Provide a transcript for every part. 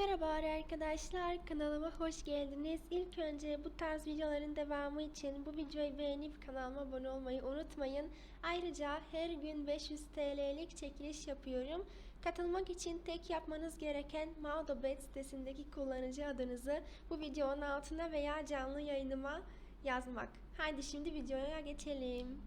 Merhaba arkadaşlar kanalıma hoş geldiniz. İlk önce bu tarz videoların devamı için bu videoyu beğenip kanalıma abone olmayı unutmayın. Ayrıca her gün 500 TL'lik çekiliş yapıyorum. Katılmak için tek yapmanız gereken Maudobet sitesindeki kullanıcı adınızı bu videonun altına veya canlı yayınıma yazmak. Haydi şimdi videoya geçelim.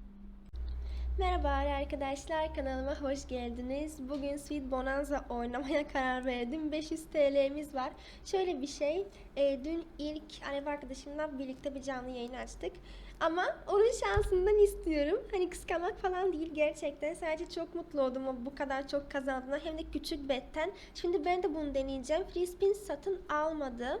Merhaba arkadaşlar kanalıma hoş geldiniz. Bugün Sweet Bonanza oynamaya karar verdim. 500 TL'miz var. Şöyle bir şey, e, dün ilk Alev arkadaşımla birlikte bir canlı yayın açtık. Ama onun şansından istiyorum. Hani kıskanmak falan değil gerçekten. Sadece çok mutlu oldum bu kadar çok kazandığına hem de küçük betten. Şimdi ben de bunu deneyeceğim. Free spin satın almadım.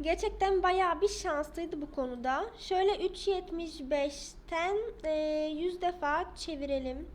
Gerçekten bayağı bir şanslıydı bu konuda. Şöyle 3.75'ten e, 100 defa çevirelim.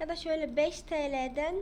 Ya da şöyle 5 TL'den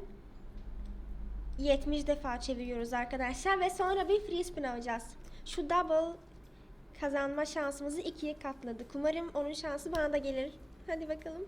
70 defa çeviriyoruz arkadaşlar. Ve sonra bir free spin alacağız. Şu double kazanma şansımızı ikiye katladık. Umarım onun şansı bana da gelir. Hadi bakalım.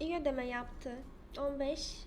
İyi ödeme yaptı. 15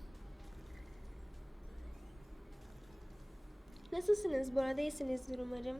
Nasılsınız? Bu arada iyisinizdir umarım.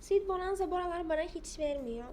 Seed Bonanza bu aralar bana hiç vermiyor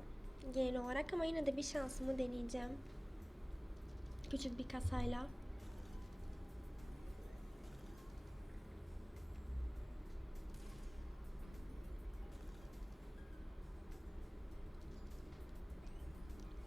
genel olarak ama yine de bir şansımı deneyeceğim. Küçük bir kasayla.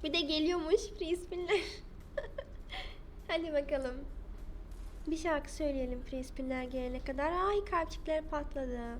Bir de geliyormuş free spinler. Hadi bakalım. Bir şarkı söyleyelim free spinler gelene kadar. Ay kalpçikler patladı.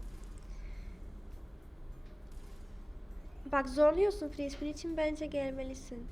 Bak zorluyorsun free spin için bence gelmelisin.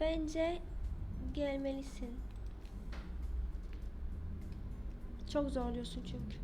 Bence gelmelisin. Çok zorluyorsun çünkü.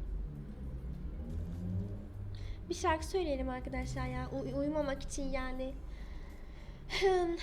Bir şarkı söyleyelim arkadaşlar ya. Uy- uyumamak için yani.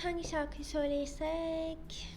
Hangi şarkıyı söyleysek?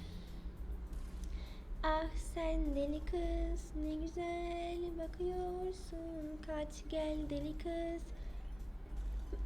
Ah sen deli kız ne güzel bakıyorsun. Kaç gel deli kız.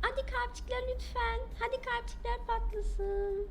Hadi kalpçikler lütfen hadi kalpçikler patlasın.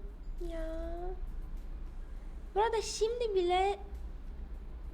Ya. Bu arada şimdi bile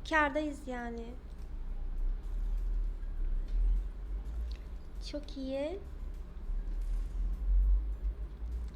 kardayız yani. Çok iyi.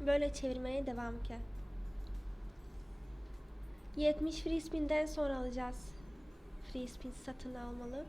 Böyle çevirmeye devam ki 70 free spin'den sonra alacağız. Spin satın almalı.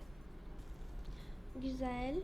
Güzel.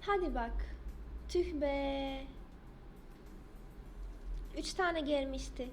Hadi bak. Tüh be. Üç tane gelmişti.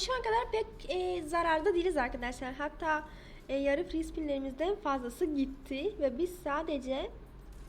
Şu an kadar pek e, zararda değiliz arkadaşlar. Hatta e, yarı free spinlerimizden fazlası gitti ve biz sadece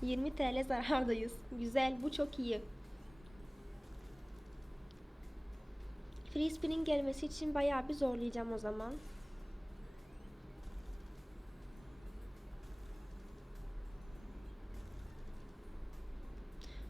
20 TL zarardayız. Güzel, bu çok iyi. Free spin'in gelmesi için bayağı bir zorlayacağım o zaman.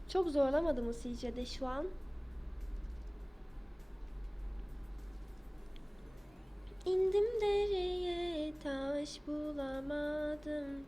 Çok zorlamadı mı sizce de şu an? İndim dereye taş bulamadım.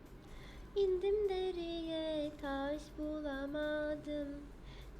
İndim dereye taş bulamadım.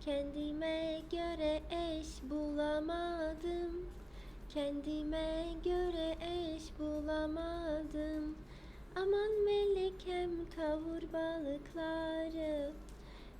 Kendime göre eş bulamadım. Kendime göre eş bulamadım. Aman melekem kavur balıkları.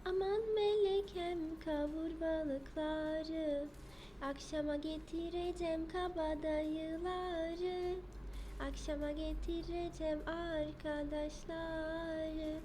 Aman melekem kavur balıkları Akşama getireceğim kabadayıları. Akşama getireceğim arkadaşları.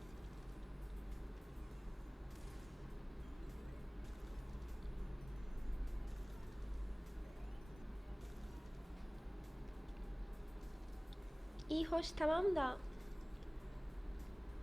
İyi hoş tamam da.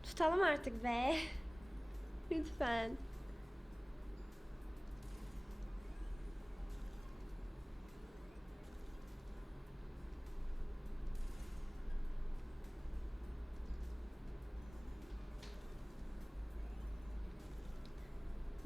Tutalım artık be. Lütfen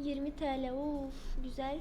20 TL. Uf, güzel.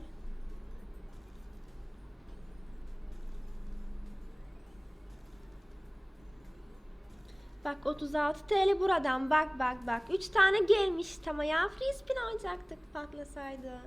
Bak 36 TL buradan. Bak bak bak. 3 tane gelmiş tamam ya. Free spin alacaktık patlasaydı.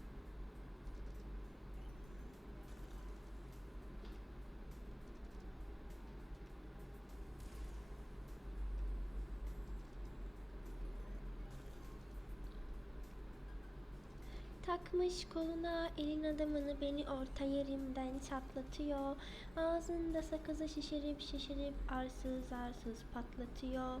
Takmış koluna elin adamını beni orta yerimden çatlatıyor. Ağzında sakızı şişirip şişirip arsız arsız patlatıyor.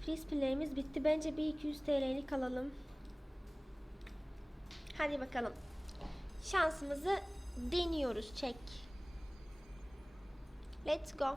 Frisbee'lerimiz bitti. Bence bir 200 TL'lik alalım. Hadi bakalım. Şansımızı deniyoruz. Çek. Let's go.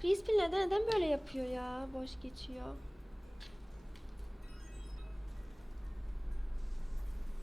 Frisbee'ler de neden böyle yapıyor ya? Boş geçiyor.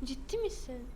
Ciddi misin?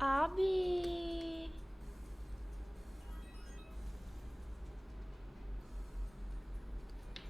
Abi.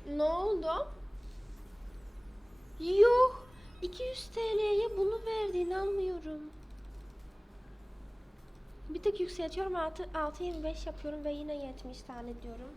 Ne oldu? Yuh. 200 TL'ye bunu verdi inanmıyorum. Bir tek yükseltiyorum 6 6.25 yapıyorum ve yine 70 tane diyorum.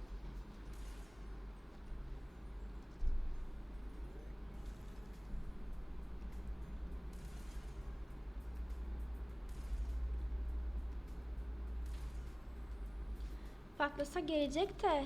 Patlasa gelecek de.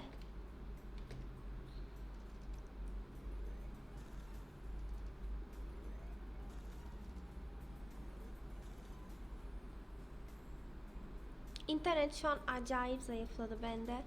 İnternet şu an acayip zayıfladı bende.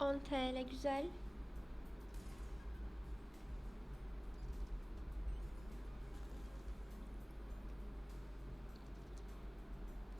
On TL güzel.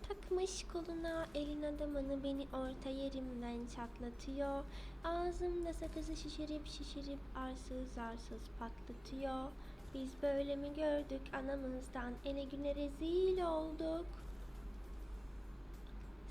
Takmış koluna elin adamını beni orta yerimden çatlatıyor. Ağzımda sakızı şişirip şişirip arsız arsız patlatıyor. Biz böyle mi gördük anamızdan ene güne rezil olduk.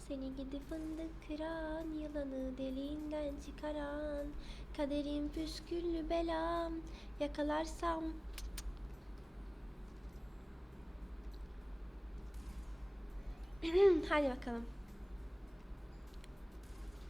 Seni gidi fındık kıran, yılanı deliğinden çıkaran, kaderim püsküllü belam, yakalarsam Hadi bakalım.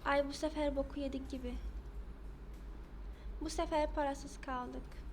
Ay bu sefer boku yedik gibi. Bu sefer parasız kaldık.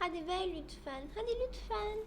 Hadi ver lütfen. Hadi lütfen.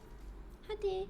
Hadi.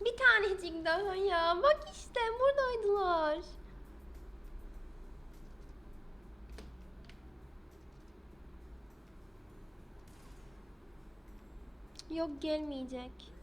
Bir tanecik daha ya. Bak işte buradaydılar. Yok gelmeyecek.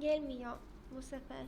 Gelmiyor bu sefer.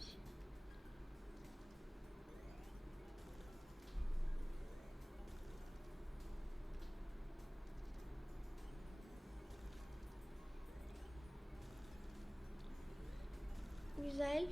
Güzel.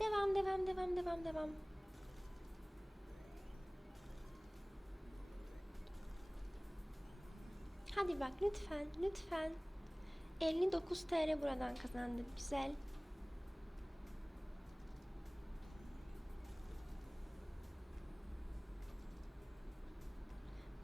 Devam, devam, devam, devam, devam. Hadi bak lütfen, lütfen. 59 TL buradan kazandık. Güzel.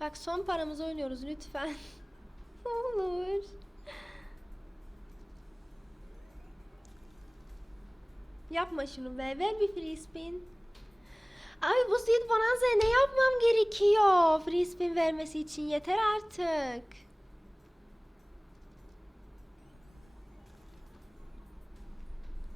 Bak son paramızı oynuyoruz lütfen. ne olur. Yapma şunu be. Ver bir free spin. Ay bu seed bonanza'ya ne yapmam gerekiyor? Free spin vermesi için yeter artık.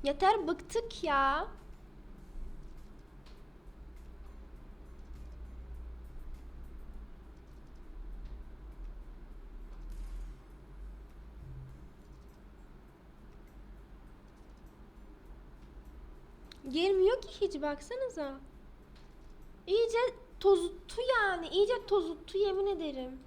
Yeter bıktık ya. Gelmiyor ki hiç baksanıza. İyice tozuttu yani. İyice tozuttu yemin ederim.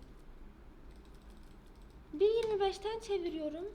1.25'ten çeviriyorum.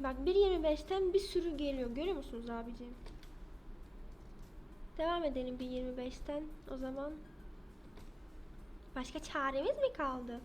Bak 1.25'ten bir sürü geliyor. Görüyor musunuz abicim? Devam edelim 1.25'ten o zaman. Başka çaremiz mi kaldı?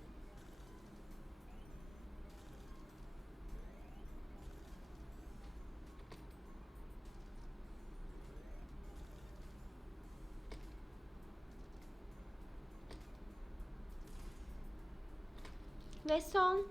Ve son.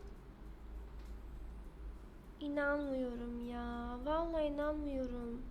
İnanmıyorum ya. Vallahi inanmıyorum.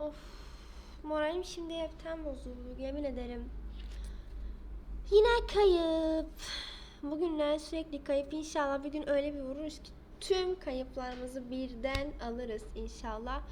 Of. Moralim şimdi hepten bozuldu. Yemin ederim. Yine kayıp. Bugünler sürekli kayıp. İnşallah bir gün öyle bir vururuz ki tüm kayıplarımızı birden alırız inşallah.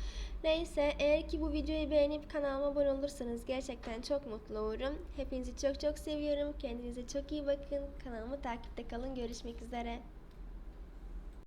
Neyse eğer ki bu videoyu beğenip kanalıma abone olursanız gerçekten çok mutlu olurum. Hepinizi çok çok seviyorum. Kendinize çok iyi bakın. Kanalımı takipte kalın. Görüşmek üzere.